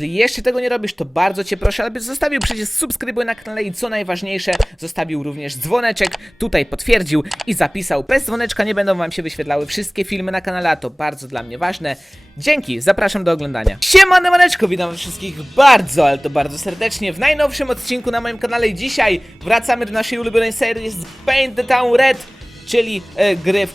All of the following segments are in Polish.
Jeżeli jeszcze tego nie robisz, to bardzo cię proszę, abyś zostawił przycisk subskrybuj na kanale i co najważniejsze, zostawił również dzwoneczek, tutaj potwierdził i zapisał. Bez dzwoneczka nie będą wam się wyświetlały wszystkie filmy na kanale, a to bardzo dla mnie ważne. Dzięki, zapraszam do oglądania. Siemane maneczko, witam wszystkich bardzo, ale to bardzo serdecznie w najnowszym odcinku na moim kanale dzisiaj wracamy do naszej ulubionej serii z Paint the Town Red czyli e, gry, w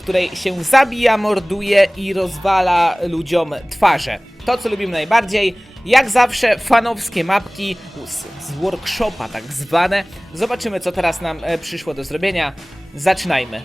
której się zabija, morduje i rozwala ludziom twarze. To, co lubimy najbardziej, jak zawsze fanowskie mapki z, z workshopa tak zwane. Zobaczymy, co teraz nam e, przyszło do zrobienia. Zaczynajmy.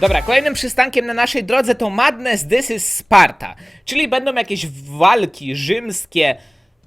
Dobra, kolejnym przystankiem na naszej drodze to Madness This is Sparta, czyli będą jakieś walki rzymskie,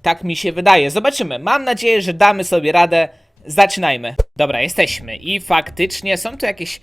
tak mi się wydaje. Zobaczymy. Mam nadzieję, że damy sobie radę. Zaczynajmy. Dobra, jesteśmy i faktycznie są tu jakieś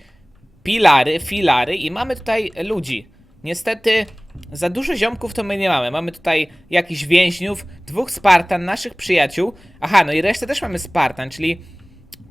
pilary, filary i mamy tutaj ludzi. Niestety za dużo ziomków to my nie mamy. Mamy tutaj jakichś więźniów, dwóch Spartan, naszych przyjaciół. Aha, no i resztę też mamy Spartan, czyli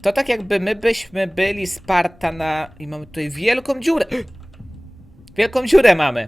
to tak jakby my byśmy byli Spartana i mamy tutaj wielką dziurę. Wielką dziurę mamy.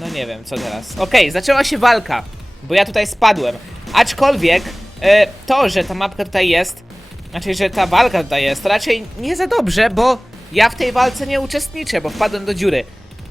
No nie wiem, co teraz. Okej, zaczęła się walka, bo ja tutaj spadłem. Aczkolwiek e, to, że ta mapka tutaj jest, znaczy, że ta walka tutaj jest, to raczej nie za dobrze, bo ja w tej walce nie uczestniczę, bo wpadłem do dziury.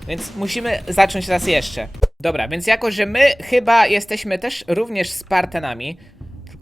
Więc musimy zacząć raz jeszcze. Dobra, więc jako, że my chyba jesteśmy też również Spartanami.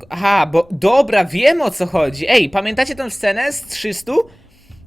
Aha, bo dobra, wiem o co chodzi. Ej, pamiętacie tę scenę z 300?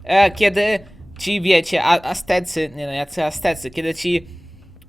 E, kiedy ci, wiecie, a, Aztecy, nie no, jacy Aztecy, kiedy ci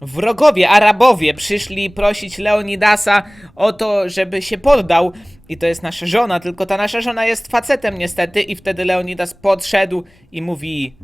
wrogowie, Arabowie przyszli prosić Leonidasa o to, żeby się poddał i to jest nasza żona, tylko ta nasza żona jest facetem niestety i wtedy Leonidas podszedł i mówi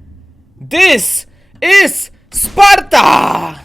This is Sparta!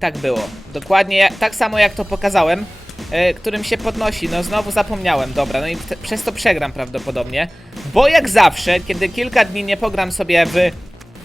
Tak było. Dokładnie tak samo jak to pokazałem, e, którym się podnosi. No znowu zapomniałem, dobra, no i przez to przegram prawdopodobnie. Bo jak zawsze, kiedy kilka dni nie pogram sobie w,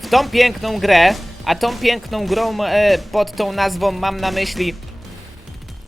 w tą piękną grę, a tą piękną grą e, pod tą nazwą mam na myśli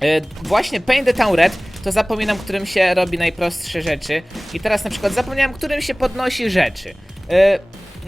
e, właśnie Paint the Town Red, to zapominam, którym się robi najprostsze rzeczy. I teraz na przykład zapomniałem, którym się podnosi rzeczy. E,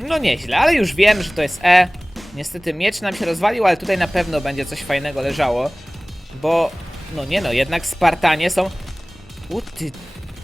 no nieźle, ale już wiem, że to jest E. Niestety miecz nam się rozwalił, ale tutaj na pewno będzie coś fajnego leżało. Bo, no nie no, jednak Spartanie są... U ty...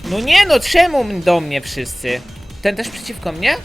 No nie no, czemu do mnie wszyscy? Ten też przeciwko mnie?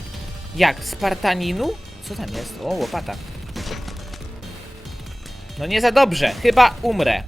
Jak? Spartaninu? Co tam jest? O, łopata. No nie za dobrze, chyba umrę.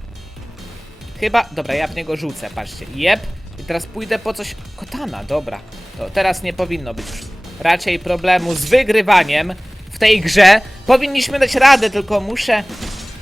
Chyba, dobra, ja w niego rzucę, patrzcie. Jep. I teraz pójdę po coś. Kotana, dobra. To teraz nie powinno być już raczej problemu z wygrywaniem w tej grze. Powinniśmy dać radę, tylko muszę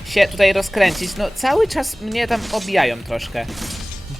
się tutaj rozkręcić. No, cały czas mnie tam obijają troszkę.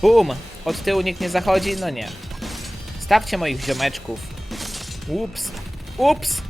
Bum! Od tyłu nikt nie zachodzi? No nie. Stawcie moich ziomeczków. Ups. Ups.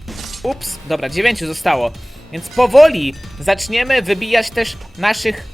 Ups. Dobra, dziewięciu zostało. Więc powoli zaczniemy wybijać też naszych...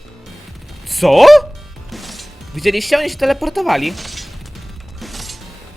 Co? Widzieliście? Oni się teleportowali.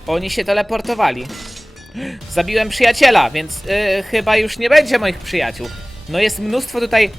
Oni się teleportowali. Zabiłem przyjaciela, więc yy, chyba już nie będzie moich przyjaciół. No jest mnóstwo tutaj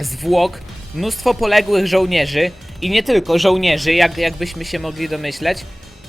zwłok, mnóstwo poległych żołnierzy i nie tylko żołnierzy, jak, jakbyśmy się mogli domyśleć.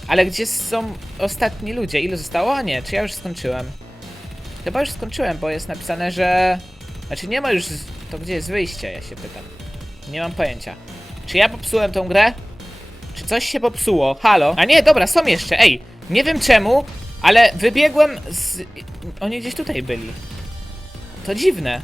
Ale gdzie są ostatni ludzie? Ile zostało? A nie, czy ja już skończyłem? Chyba już skończyłem, bo jest napisane, że... Znaczy nie ma już... z- To gdzie jest wyjście, ja się pytam. Nie mam pojęcia. Czy ja popsułem tą grę? Czy coś się popsuło? Halo? A nie, dobra, są jeszcze, ej! Nie wiem czemu, ale wybiegłem z... Oni gdzieś tutaj byli. To dziwne.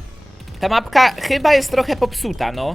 Ta mapka chyba jest trochę popsuta, no.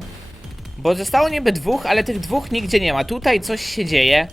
Bo zostało niby dwóch, ale tych dwóch nigdzie nie ma. Tutaj coś się dzieje.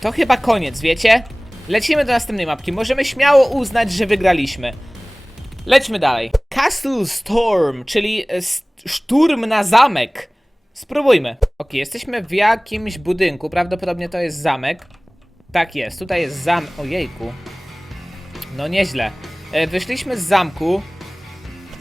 To chyba koniec, wiecie? Lecimy do następnej mapki. Możemy śmiało uznać, że wygraliśmy. Lećmy dalej. Castle Storm, czyli e, szturm na zamek. Spróbujmy. Ok, jesteśmy w jakimś budynku. Prawdopodobnie to jest zamek. Tak jest, tutaj jest zam... Ojejku. No nieźle. E, wyszliśmy z zamku,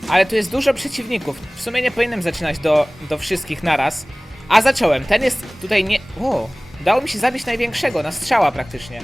ale tu jest dużo przeciwników. W sumie nie powinienem zaczynać do, do wszystkich naraz. A zacząłem. Ten jest tutaj nie... O, udało mi się zabić największego, na strzała praktycznie.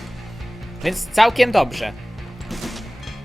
Więc całkiem dobrze.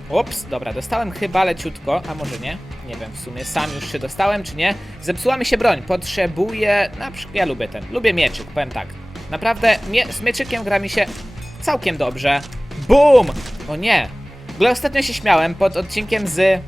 Ups, dobra, dostałem chyba leciutko, a może nie? Nie wiem w sumie, sam już się dostałem, czy nie? Zepsuła mi się broń, potrzebuję... Na przykład, ja lubię ten, lubię mieczyk, powiem tak. Naprawdę, mie z mieczykiem gra mi się całkiem dobrze. BUM! O nie! W ogóle ostatnio się śmiałem pod odcinkiem z...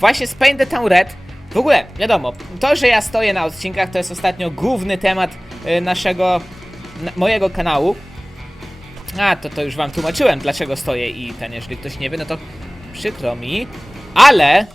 Właśnie z Paint the Town Red, W ogóle, wiadomo, to, że ja stoję na odcinkach, to jest ostatnio główny temat y, naszego, na, mojego kanału. A, to, to już wam tłumaczyłem, dlaczego stoję i ten, jeżeli ktoś nie wie, no to przykro mi. Ale y,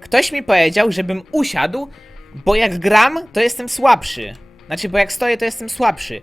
ktoś mi powiedział, żebym usiadł, bo jak gram, to jestem słabszy. Znaczy, bo jak stoję, to jestem słabszy.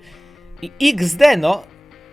I XD, no,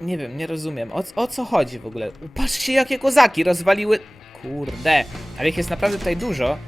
nie wiem, nie rozumiem. O, o co chodzi w ogóle? Patrzcie, jakie kozaki rozwaliły. Kurde, ale ich jest naprawdę tutaj dużo.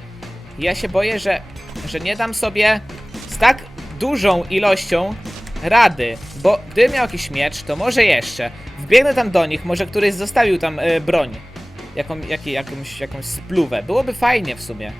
Ja się boję, że, że nie dam sobie z tak dużą ilością rady, bo gdybym miał jakiś miecz, to może jeszcze. Wbiegnę tam do nich, może któryś zostawił tam e, broń. Jaką, jakie, jakąś, jakąś spluwę. Byłoby fajnie w sumie.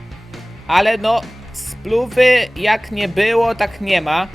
Ale no, spluwy jak nie było, tak nie ma.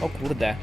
O kurde.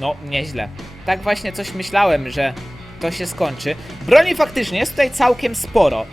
No, nieźle. Tak właśnie coś myślałem, że to się skończy. Broni faktycznie jest tutaj całkiem sporo.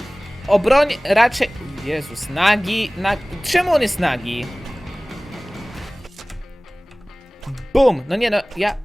O broń raczej... Jezus, nagi... Na... Czemu on jest nagi? Bum! No nie no, ja...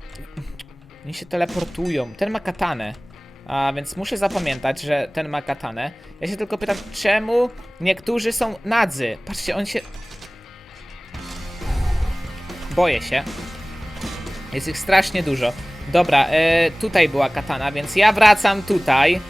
Oni się teleportują. Ten ma katanę. A więc muszę zapamiętać, że ten ma katanę. Ja się tylko pytam, czemu niektórzy są nadzy? Patrzcie, on się... Boję się. Jest ich strasznie dużo. Dobra, e, tutaj była katana, więc ja wracam tutaj.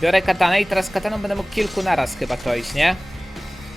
Biorę katanę i teraz kataną będę mógł kilku naraz chyba kroić, nie?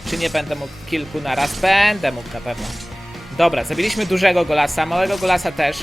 Czy nie będę mógł kilku naraz? Będę mógł na pewno. Dobra, zabiliśmy dużego golasa, małego golasa też.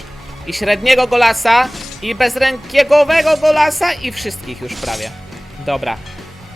I średniego golasa, i bezrękiegowego golasa, i wszystkich już prawie. Dobra.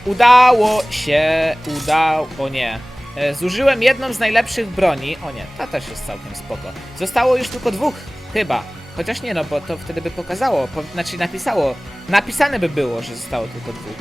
Udało się, udało, o nie. E, Zużyłem jedną z najlepszych broni. O nie, ta też jest całkiem spoko. Zostało już tylko dwóch, chyba. Chociaż nie no, bo to wtedy by pokazało, po, znaczy napisało. Napisane by było, że zostało tylko dwóch.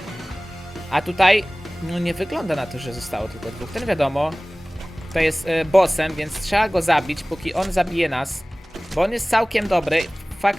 A tutaj, no nie wygląda na to, że zostało tylko dwóch. Ten wiadomo, to jest e, bossem, więc trzeba go zabić, póki on zabije nas. Bo on jest całkiem dobry.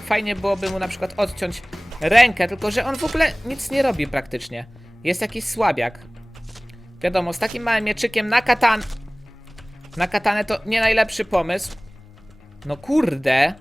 Fajnie byłoby mu na przykład odciąć rękę, tylko że on w ogóle nic nie robi praktycznie. Jest jakiś słabiak. Wiadomo, z takim małym mieczykiem na katan... Na katanę to nie najlepszy pomysł. No kurde.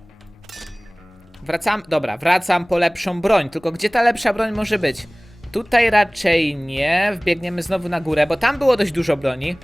Wracam, dobra, wracam po lepszą broń. Tylko gdzie ta lepsza broń może być? Tutaj raczej nie. Wbiegniemy znowu na górę, bo tam było dość dużo broni.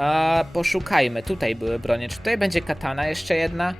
A, poszukajmy. Tutaj były bronie. Czy tutaj będzie katana jeszcze jedna?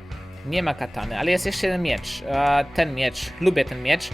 Nie ma katany, ale jest jeszcze jeden miecz. A, ten miecz. Lubię ten miecz.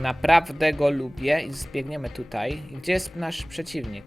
Naprawdę go lubię. I zbiegniemy tutaj. Gdzie jest nasz przeciwnik?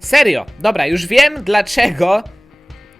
Serio. Dobra, już wiem dlaczego.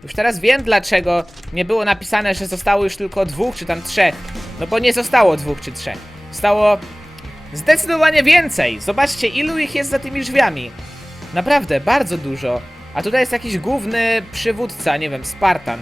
Już teraz wiem dlaczego nie było napisane, że zostało już tylko dwóch czy tam trzech. No bo nie zostało dwóch czy trzech. Zostało zdecydowanie więcej. Zobaczcie, ilu ich jest za tymi drzwiami. Naprawdę, bardzo dużo. A tutaj jest jakiś główny przywódca, nie wiem, Spartan.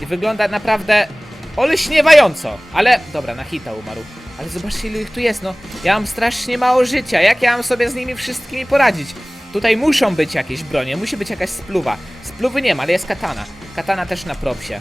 I wygląda naprawdę olśniewająco. Ale, dobra, na hita umarł. Ale zobaczcie, ilu ich tu jest, no. Ja mam strasznie mało życia. Jak ja mam sobie z nimi wszystkimi poradzić? Tutaj muszą być jakieś bronie, musi być jakaś spluwa. Spluwy nie ma, ale jest katana. Katana też na propsie.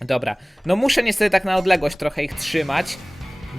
Dobra, no muszę niestety tak na odległość trochę ich trzymać,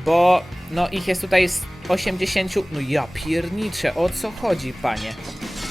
bo no ich jest tutaj z 80. No ja pierniczę, o co chodzi, panie?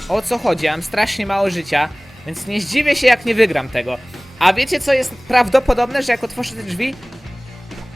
O co chodzi? Ja mam strasznie mało życia, więc nie zdziwię się, jak nie wygram tego. A wiecie, co jest prawdopodobne, że jak otworzę te drzwi,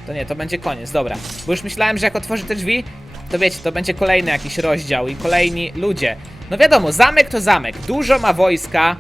to nie, to będzie koniec, dobra. Bo już myślałem, że jak otworzę te drzwi, to wiecie, to będzie kolejny jakiś rozdział i kolejni ludzie. No wiadomo, zamek to zamek. Dużo ma wojska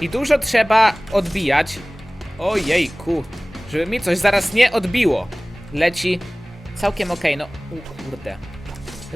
i dużo trzeba odbijać. Ojejku, żeby mi coś zaraz nie odbiło. Leci całkiem okej, no u kurde.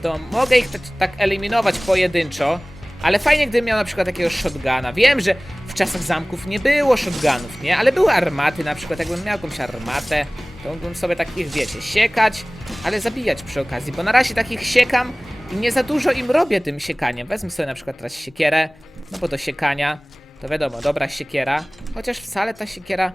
To mogę ich tak, tak eliminować pojedynczo, ale fajnie gdybym miał na przykład jakiegoś shotguna. Wiem, że w czasach zamków nie było shotgunów, nie? Ale były armaty na przykład, jakbym miał jakąś armatę, to mógłbym sobie takich, wiecie, siekać, ale zabijać przy okazji, bo na razie takich siekam i nie za dużo im robię tym siekaniem. Wezmę sobie na przykład teraz siekierę, no bo do siekania, to wiadomo, dobra siekiera, chociaż wcale ta siekiera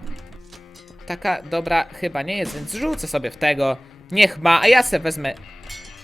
taka dobra chyba nie jest, więc rzucę sobie w tego, niech ma, a ja sobie wezmę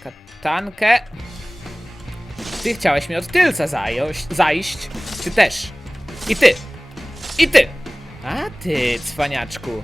katankę. Ty chciałeś mnie od tylca zajść, ty też. I ty. I ty. A ty, cwaniaczku.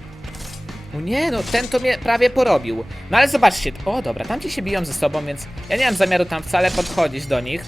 No nie, no ten to mnie prawie porobił. No ale zobaczcie, o dobra, tamci się biją ze sobą, więc ja nie mam zamiaru tam wcale podchodzić do nich.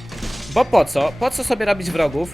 Bo po co? Po co sobie robić wrogów?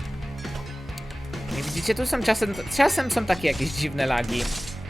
Nie widzicie, tu są czasem, czasem są takie jakieś dziwne lagi,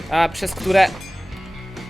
a przez które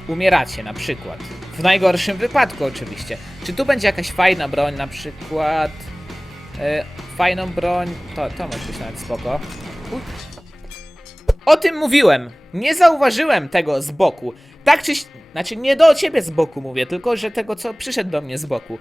umieracie na przykład. W najgorszym wypadku oczywiście. Czy tu będzie jakaś fajna broń na przykład? e, fajną broń. To, to może być nawet spoko. Uj. O tym mówiłem. Nie zauważyłem tego z boku. Tak czy... Znaczy nie do ciebie z boku mówię, tylko że tego co przyszedł do mnie z boku.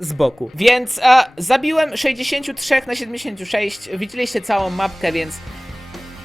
Z boku. Więc a, zabiłem 63 na 76. Widzieliście całą mapkę, więc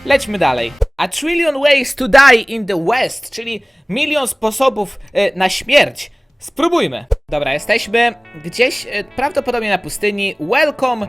Lećmy dalej. A trillion ways to die in the West, czyli milion sposobów e, na śmierć. Spróbujmy. Dobra, jesteśmy gdzieś e, prawdopodobnie na pustyni. Welcome.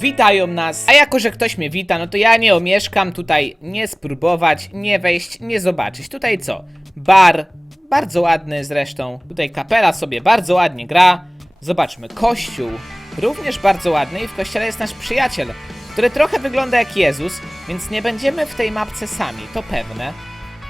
Witają nas. A jako, że ktoś mnie wita, no to ja nie omieszkam tutaj nie spróbować, nie wejść, nie zobaczyć. Tutaj co? Bar. Bardzo ładny zresztą. Tutaj kapela sobie bardzo ładnie gra. Zobaczmy, kościół. Również bardzo ładny i w kościele jest nasz przyjaciel, który trochę wygląda jak Jezus, więc nie będziemy w tej mapce sami, to pewne.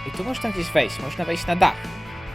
I tu można gdzieś wejść, można wejść na dach.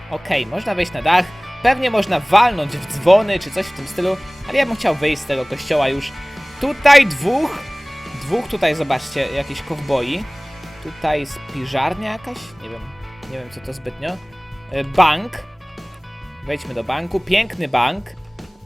Okej, można wejść na dach, pewnie można walnąć w dzwony czy coś w tym stylu, ale ja bym chciał wyjść z tego kościoła już. Tutaj dwóch, dwóch tutaj zobaczcie, jakieś kowboi. Tutaj spiżarnia jakaś, nie wiem, nie wiem co to zbytnio. E, Bank, wejdźmy do banku, piękny bank.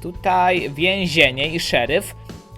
Tutaj więzienie i szeryf.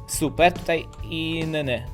Super, tutaj inny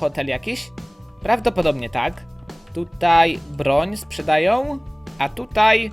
hotel jakiś? Prawdopodobnie tak. Tutaj broń sprzedają, a tutaj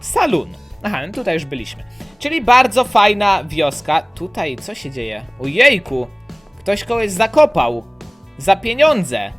salon. Aha, no tutaj już byliśmy. Czyli bardzo fajna wioska. Tutaj co się dzieje? Ojejku, ktoś kogoś zakopał za pieniądze.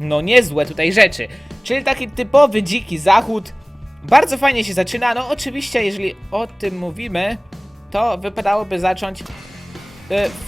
No niezłe tutaj rzeczy. Czyli taki typowy dziki zachód. Bardzo fajnie się zaczyna. No oczywiście, jeżeli o tym mówimy, to wypadałoby zacząć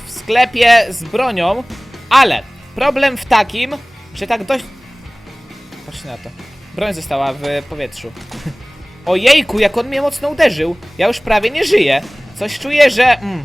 w sklepie z bronią, ale problem w takim, że tak dość... Patrzcie na to. Broń została w powietrzu. Ojejku, jak on mnie mocno uderzył. Ja już prawie nie żyję. Coś czuję, że... Mm,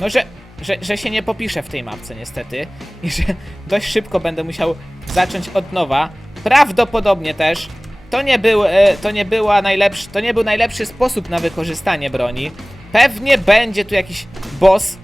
no, że, że, że się nie popiszę w tej mapce niestety. I że dość szybko będę musiał zacząć od nowa. Prawdopodobnie też to nie był, e, to nie była najlepszy, to nie był najlepszy sposób na wykorzystanie broni. Pewnie będzie tu jakiś boss,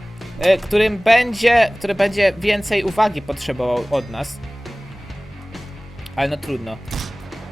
którym będzie, który będzie więcej uwagi potrzebował od nas. Ale no trudno.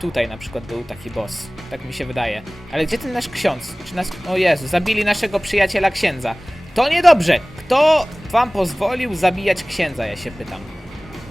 Tutaj na przykład był taki boss. Tak mi się wydaje. Ale gdzie ten nasz ksiądz? Czy nas... O Jezu, zabili naszego przyjaciela księdza. To niedobrze. Kto wam pozwolił zabijać księdza, ja się pytam.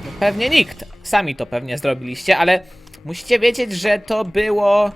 No pewnie nikt. Sami to pewnie zrobiliście, ale musicie wiedzieć, że to było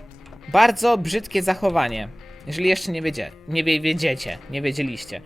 bardzo brzydkie zachowanie. Jeżeli jeszcze nie, wiedzie, nie wie, wiedziecie, nie wiedzieliście.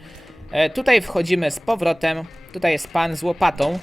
E, tutaj wchodzimy z powrotem. Tutaj jest pan z łopatą,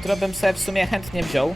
którą bym sobie w sumie chętnie wziął.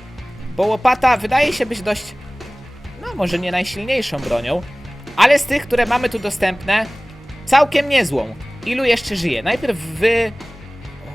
Bo łopata wydaje się być dość, no może nie najsilniejszą bronią, ale z tych, które mamy tu dostępne, całkiem niezłą. Ilu jeszcze żyje? Najpierw wy...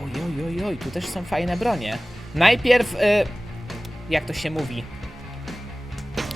Oj, oj, oj, tu też są fajne bronie. Najpierw, y, jak to się mówi,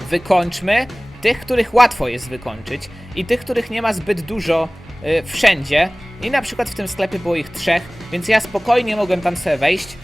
wykończmy tych, których łatwo jest wykończyć i tych, których nie ma zbyt dużo y, wszędzie. I na przykład w tym sklepie było ich trzech, więc ja spokojnie mogłem tam sobie wejść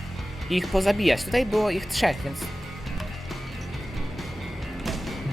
i ich pozabijać. Tutaj było ich trzech, więc...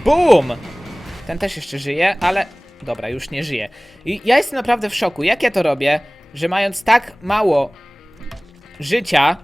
BOOM! Ten też jeszcze żyje, ale... Dobra, już nie żyje. I ja jestem naprawdę w szoku. Jak ja to robię, że mając tak mało życia,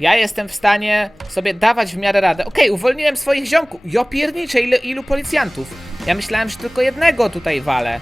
ja jestem w stanie sobie dawać w miarę radę. Okej, uwolniłem swoich ziomków. Jo piernicze, ile, ilu policjantów. Ja myślałem, że tylko jednego tutaj walę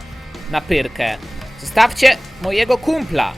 na pyrkę. Zostawcie mojego kumpla.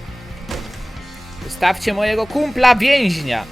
Zostawcie mojego kumpla więźnia.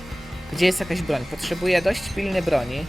Gdzie jest jakaś broń? Potrzebuję dość pilny broni.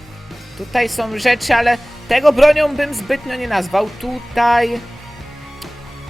Tutaj są rzeczy, ale tego bronią bym zbytnio nie nazwał. Tutaj...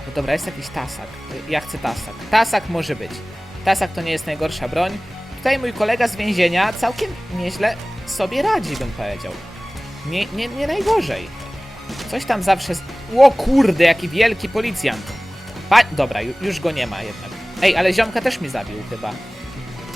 No dobra, jest jakiś tasak. Ja chcę tasak. Tasak może być. Tasak to nie jest najgorsza broń. Tutaj mój kolega z więzienia całkiem nieźle sobie radzi, bym powiedział. Nie, nie, nie najgorzej. Coś tam zawsze... Z... O kurde, jaki wielki policjant. Pa... Dobra, ju, już go nie ma jednak. Ej, ale ziomka też mi zabił chyba.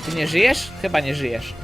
Ty nie żyjesz? Chyba nie żyjesz.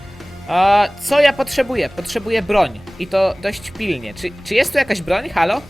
Co ja potrzebuję? Potrzebuję broń. I to dość pilnie. Czy, czy jest tu jakaś broń? Halo?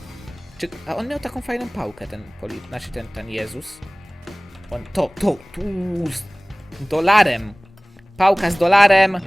Czy, a on miał taką fajną pałkę, ten poli... Znaczy ten, ten Jezus. On, to, to, tu, z dolarem. Pałka z dolarem.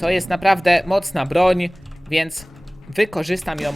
To jest naprawdę mocna broń, więc wykorzystam ją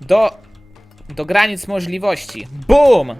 do, do granic możliwości. BUM!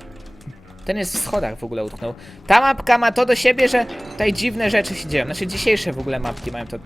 Ten jest w schodach w ogóle utknął. Ta mapka ma to do siebie, że tutaj dziwne rzeczy się dzieją. Znaczy dzisiejsze w ogóle mapki mają to,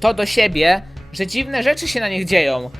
to do siebie, że dziwne rzeczy się na nich dzieją.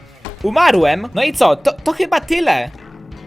Umarłem. No i co? To, to chyba tyle.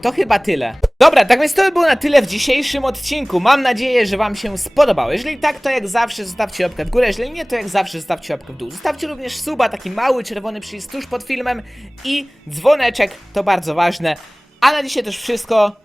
To chyba tyle. Dobra, tak więc to by było na tyle w dzisiejszym odcinku. Mam nadzieję, że wam się spodobało. Jeżeli tak, to jak zawsze zostawcie łapkę w górę, jeżeli nie, to jak zawsze zostawcie łapkę w dół. Zostawcie również suba, taki mały czerwony przycisk tuż pod filmem i dzwoneczek, to bardzo ważne. A na dzisiaj już wszystko.